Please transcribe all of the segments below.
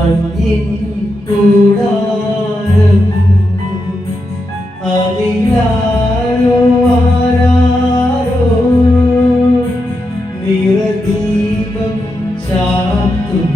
മഞ്ഞിൻ കൂടാരം അതിലാരോ ആരാരോ നിറദീപം ചാത്തും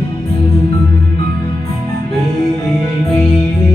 മേലെ മേലെ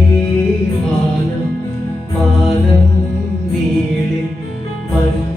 മാനം മാനം നീളെ മഞ്ഞ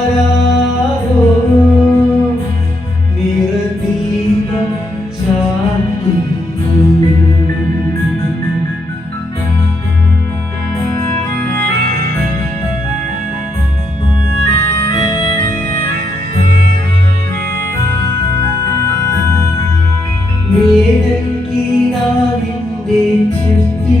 വേദക്കിനാവിന്റെ ചെത്തി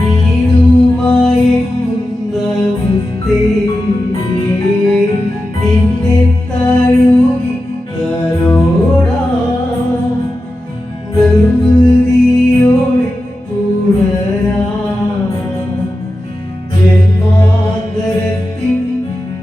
വീണുമായെങ്ങുന്ന മുത്തേ നിർവൃതിയോടെ പുണരാ ജന്മാന്തരത്തിൻ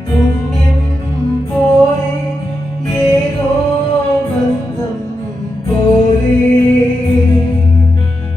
പുണ്യം പോലെ ഏതോ ബന്ധം പോലെ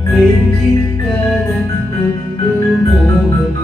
നെഞ്ചിൽ കനക്കുന്നു മോഹം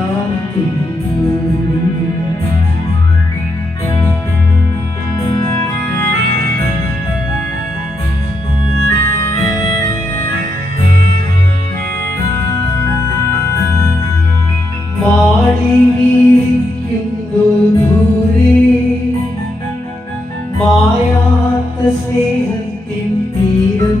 മായാത്ത സ്നേഹത്തിൻ തീരം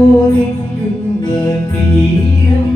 ആർക്കോലിക്കുന്ന തീരം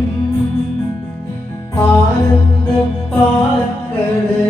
ആനന്ദ പാക്കടലൂരൻ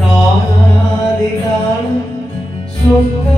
കാണാതെ കാണും സ്വപ്നം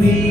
me.